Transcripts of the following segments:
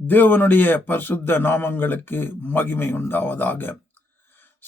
தேவனுடைய பரிசுத்த நாமங்களுக்கு மகிமை உண்டாவதாக.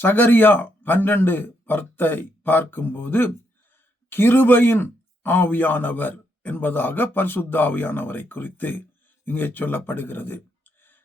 சகரியா பன்னெண்டு பர்த்தை பார்க்கும்போது கிருபையின் ஆவியானவர் என்பதாக பரிசுத்த ஆவியானவரை குறித்து இங்கே சொல்லப்படுகிறது.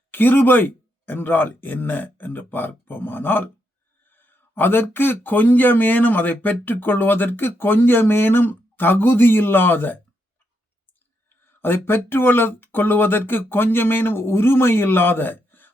கிருபை என்றால் என்ன என்று பார்ப்போமானால் அதற்கு கொஞ்சமேனும் அதை பெற்றுக்கொள்வதற்கு கொஞ்சமேனும் தகுதி இல்லாத அதை பெற்றுக்கொள்ள கொள்ளுவதற்கு கொஞ்சமேனும் உரிமை இல்லாத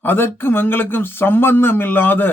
அதற்கும் எங்களுக்கும் சம்பந்தம் இல்லாத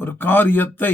ஒரு காரியத்தை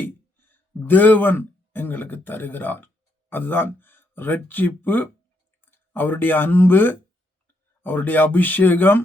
தேவன் எங்களுக்கு தருகிறார். அதுதான் ரட்சிப்பு அவருடைய அன்பு அவருடைய அபிஷேகம்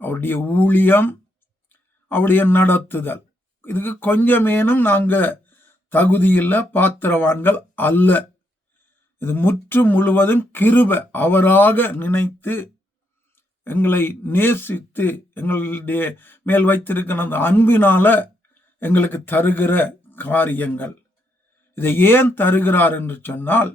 அவருடைய ஊழியம் அவருடைய நடத்துதல். இதுக்கு கொஞ்சமேனும் நாங்கள் தகுதியில் பாத்திரவான்கள் அல்ல. இது முற்றும் முழுவதும் கிருப அவராக நினைத்து எங்களை நேசித்து எங்களுடைய மேல் வைத்திருக்கிற அந்த அன்பினால எங்களுக்கு தருகிற காரியங்கள். இதை ஏன் தருகிறார் என்று சொன்னால்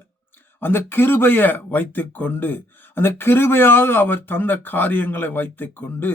அந்த கிருபையை வைத்துக்கொண்டு அந்த கிருபையாக அவர் தந்த காரியங்களை வைத்துக்கொண்டு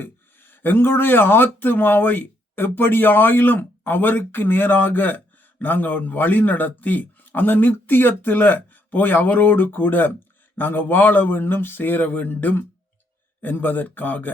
எங்களுடைய ஆத்துமாவை எப்படியாயிலும் அவருக்கு நேராக நாங்கள் வழி நடத்தி அந்த நித்தியத்தில் போய் அவரோடு கூட நாங்கள் வாழ வேண்டும் சேர வேண்டும் என்பதற்காக.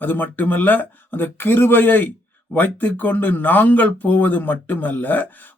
அது மட்டுமல்ல அந்த கிருபையை வைத்துக்கொண்டு நாங்கள் போவது மட்டுமல்ல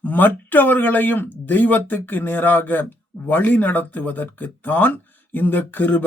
மற்றவர்களையும் தெய்வத்துக்கு நேராக வழி நடத்துவதற்குத்தான் இந்த கிருப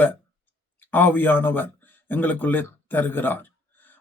ஆவியானவர் எங்களுக்குள்ளே தருகிறார்.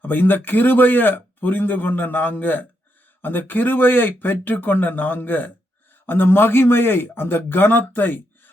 அப்ப இந்த கிருபையை புரிந்து கொண்ட நாங்க அந்த கிருபையை பெற்றுக்கொண்ட நாங்க அந்த மகிமையை அந்த கனத்தை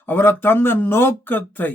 அவரை தந்த நோக்கத்தை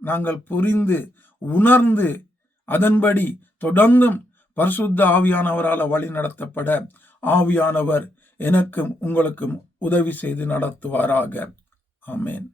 நாங்கள் புரிந்து உணர்ந்து அதன்படி தொடர்ந்தும் பரிசுத்த ஆவியானவரால் வழி நடத்தப்பட ஆவியானவர் எனக்கும் உங்களுக்கும் உதவி செய்து நடத்துவாராக. ஆமேன்.